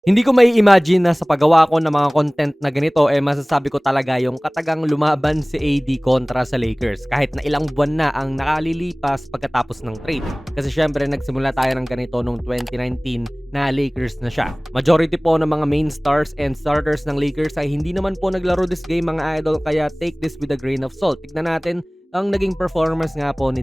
Hindi ko may imagine na sa paggawa ko ng mga content na ganito, eh masasabi ko talaga yung katagang lumaban si AD kontra sa Lakers kahit na ilang buwan na ang nakalilipas pagkatapos ng trade. Kasi syempre nagsimula tayo ng ganito noong 2019 na Lakers na siya. Majority po ng mga main stars and starters ng Lakers ay hindi naman po naglaro this game mga idol kaya take this with a grain of salt. Tignan natin ang naging performance nga po ni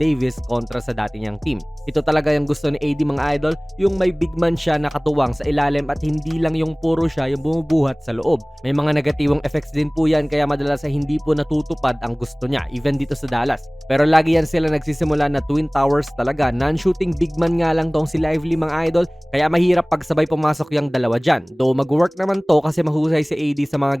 Davis kontra sa dati niyang team. Ito talaga yung gusto ni AD mga idol, yung may big man siya nakatuwang sa ilalim at hindi lang yung puro siya yung bumubuhat sa loob. May mga negatibong effects din po yan kaya madalas ay hindi po natutupad ang gusto niya, even dito sa Dallas. Pero lagi yan sila nagsisimula na Twin Towers talaga, non-shooting big man nga lang tong si Lively mga idol, kaya mahirap pagsabay pumasok yung dalawa dyan. Though mag-work naman to kasi mahusay si AD sa mga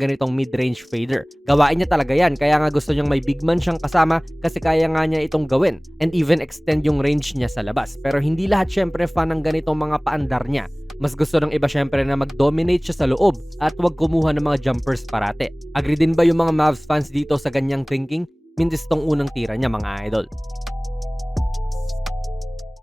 ganitong mid-range fader. Gawain niya talaga yan, kaya nga gusto niyang may big man siyang kasama kasi kaya nga niya itong gawin and even extend yung range niya sa labas. Pero hindi lahat syempre fan ng ganitong mga paandar niya. Mas gusto ng iba syempre na mag-dominate siya sa loob at wag kumuha ng mga jumpers parate. Agree din ba yung mga Mavs fans dito sa ganyang thinking? Mintis tong unang tira niya mga idol.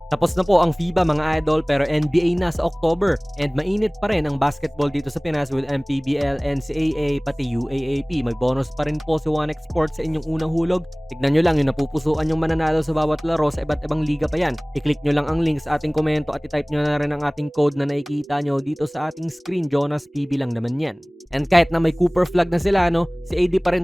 Tapos na po ang FIBA mga idol pero NBA na sa October and mainit pa rin ang basketball dito sa Pinas with MPBL, NCAA pati UAAP. May bonus pa rin po si One Sports sa inyong unang hulog. Tignan nyo lang yung napupusuan yung mananalo sa bawat laro sa iba't ibang liga pa yan. I-click nyo lang ang link sa ating komento at i-type nyo na rin ang ating code na nakikita nyo dito sa ating screen. Jonas PB lang naman yan. And kahit na may Cooper flag na sila no, si AD pa rin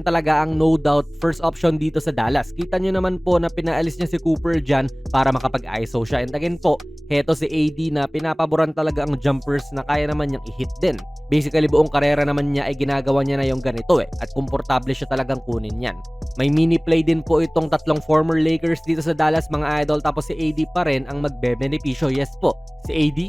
talaga ang no doubt first option dito sa Dallas. Kita nyo naman po na pinaalis niya si Cooper dyan para makapag-ISO siya. And again po, heto si AD na pinapaboran talaga ang jumpers na kaya naman niyang i-hit din. Basically buong karera naman niya ay ginagawa niya na yung ganito eh at komportable siya talagang kunin yan. May mini play din po itong tatlong former Lakers dito sa Dallas mga idol tapos si AD pa rin ang magbebenepisyo. Yes po, si AD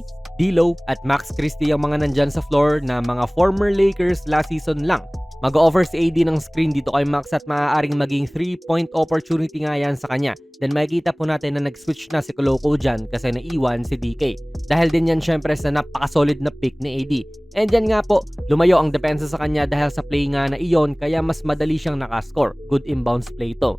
D'Lo at Max Christie ang mga nandyan sa floor na mga former Lakers last season lang. Mag-offer si AD ng screen dito kay Max at maaaring maging 3-point opportunity nga yan sa kanya. Then makikita po natin na nag-switch na si Koloko dyan kasi naiwan si DK. Dahil din yan syempre sa napaka-solid na pick ni AD. And yan nga po, lumayo ang depensa sa kanya dahil sa play nga na iyon kaya mas madali siyang nakascore. Good inbounds play to.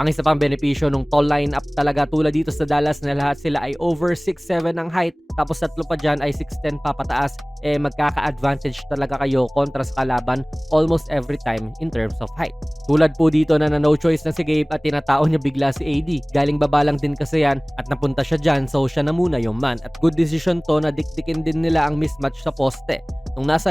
Ang isa pang benepisyo nung tall lineup talaga tulad dito sa Dallas na lahat sila ay over 6'7 ang height tapos tatlo pa dyan ay 6'10 pa pataas eh magkaka-advantage talaga kayo kontra sa kalaban almost every time in terms of height. Tulad po dito na no choice na si Gabe at tinatao niya bigla si AD. Galing baba lang din kasi yan at napunta siya dyan so siya na muna yung man. At good decision to na dikdikin din nila ang mismatch sa poste. Nung nasa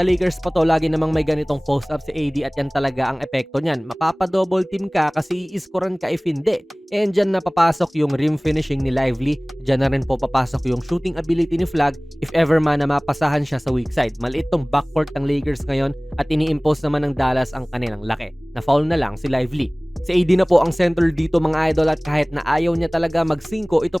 Lakers pa to, lagi namang may ganitong post-up si AD at yan talaga ang epekto niyan. Mapapa-double team ka kasi iiskoran ka if hindi. And dyan na papasok yung rim finishing ni Lively. Dyan na rin po papasok yung shooting ability ni Flag if ever man na mapasahan siya sa weak side. Maliit tong backcourt ng Lakers ngayon at ini-impose naman ng Dallas ang kanilang laki. Na foul na lang si Lively. Si AD na po ang center dito mga idol at kahit na ayaw niya talaga mag-5, ito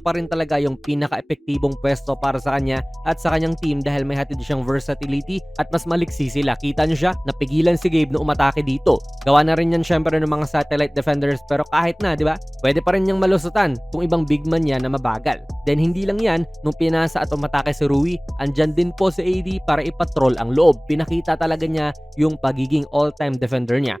pa rin talaga yung pinaka-epektibong pwesto para sa kanya at sa kanyang team dahil may hatid siyang versatility at mas maliksi sila. Kita niyo siya, napigilan si Gabe na umatake dito. Gawa na rin yan syempre ng mga satellite defenders pero kahit na, di ba? Pwede pa rin niyang malusutan kung ibang big man niya na mabagal. Then hindi lang yan, nung pinasa at umatake si Rui, andyan din po si AD para ipatrol ang loob. Pinakita talaga niya yung pagiging all-time defender niya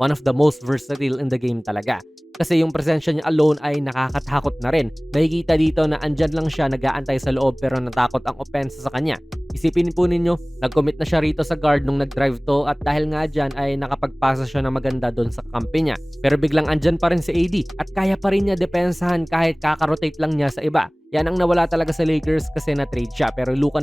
one of the most versatile in the game talaga. Kasi yung presensya niya alone ay nakakatakot na rin. Nakikita dito na andyan lang siya nag-aantay sa loob pero natakot ang offense sa kanya. Isipin po ninyo, nag-commit na siya rito sa guard nung nag-drive to at dahil nga dyan ay nakapagpasa siya ng maganda doon sa kampi niya. Pero biglang andyan pa rin si AD at kaya pa rin niya depensahan kahit kakarotate lang niya sa iba. Yan ang nawala talaga sa Lakers kasi na-trade siya. Pero Luka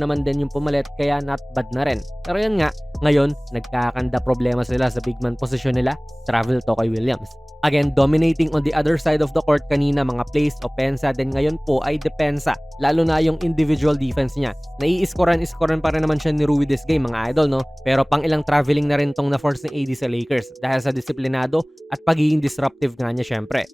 naman din yung pumalit kaya not bad na rin. Pero yan nga, ngayon, nagkakanda problema sila sa big man position nila. Travel to kay Williams. Again, dominating on the other side of the court kanina mga plays, opensa, then ngayon po ay depensa. Lalo na yung individual defense niya. Nai-scorean, scorean pa rin naman siya ni Rui this game mga idol, no? Pero pang ilang traveling na rin tong na-force ni AD sa Lakers dahil sa disiplinado at pagiging disruptive nga niya syempre.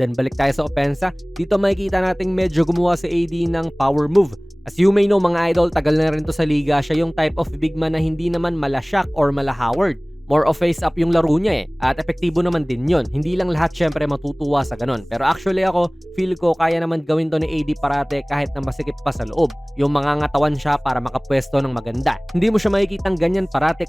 Then balik tayo sa opensa. Dito makikita nating medyo gumawa si AD ng power move. As you may know mga idol, tagal na rin to sa liga. Siya yung type of big man na hindi naman mala Shaq or mala Howard more of face up yung laro niya eh. At epektibo naman din yun. Hindi lang lahat syempre matutuwa sa ganun. Pero actually ako, feel ko kaya naman gawin to ni AD parate kahit na masikip pa sa loob. Yung mga ngatawan siya para makapwesto ng maganda. Hindi mo siya makikitang ganyan parate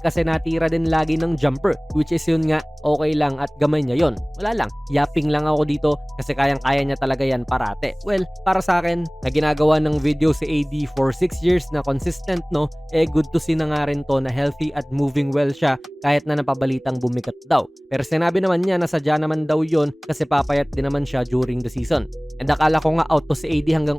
kasi natira din lagi ng jumper. Which is yun nga, okay lang at gamay niya yon. Wala lang, yapping lang ako dito kasi kayang-kaya niya talaga yan parate. Well, para sa akin, na ginagawa ng video si AD for 6 years na consistent no, eh good to see na nga rin to na healthy at moving well siya kahit na napabalitang bumikat daw. Pero sinabi naman niya na sadya naman daw yon kasi papayat din naman siya during the season. And akala ko nga out to si AD hanggang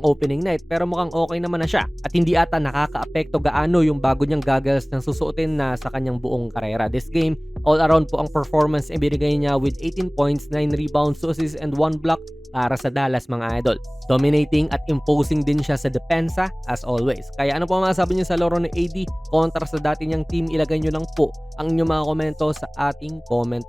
opening night pero mukhang okay naman na siya. At hindi ata nakaka-apekto gaano yung bago niyang goggles na susuotin na sa kanyang buong karera. This game, all around po ang performance na binigay niya with 18 points, 9 rebounds, 2 assists, and 1 block para sa Dallas mga idol. Dominating at imposing din siya sa depensa as always. Kaya ano po masasabi niyo sa laro ni AD kontra sa dati niyang team? Ilagay niyo lang po ang inyong mga komento sa ating comment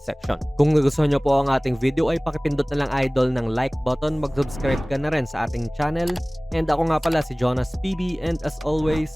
section. Kung nagustuhan niyo po ang ating video ay pakipindot na lang idol ng like button, mag-subscribe ka na rin sa ating channel. And ako nga pala si Jonas PB and as always,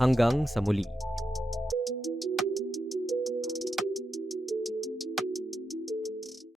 hanggang sa muli.